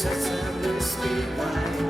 sets and misty light.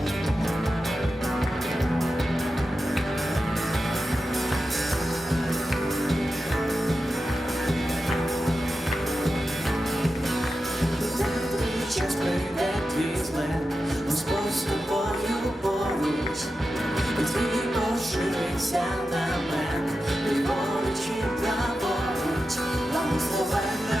Пошириться намет, ліворуч і праворуч, благословенне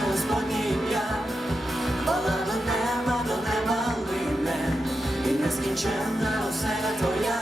до неба, до неба лине, і нескінченна оселя твоя,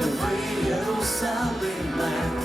новий Єрусалиме,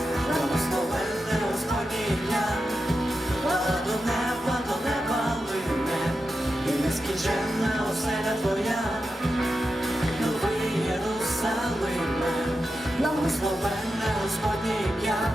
благословенне Господнє ім'я,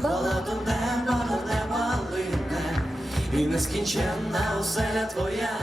хвала до неба, до неба лине, і нескінченна оселя твоя,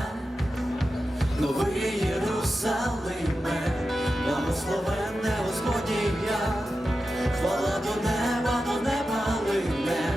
новий Єрусалиме, благословенне Господнє ім'я, хвала до неба, до неба лине,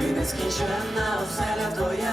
і нескінченна оселя твоя,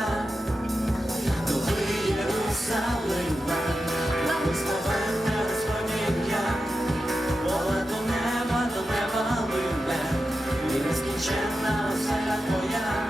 нескінченна оселя твоя,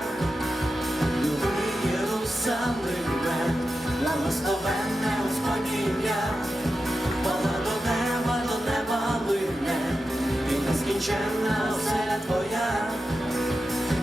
новий Єрусалиме, благословенне ім'я, хвала до неба, до неба лине, і нескінченна оселя твоя,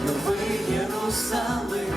новий Єрусалим.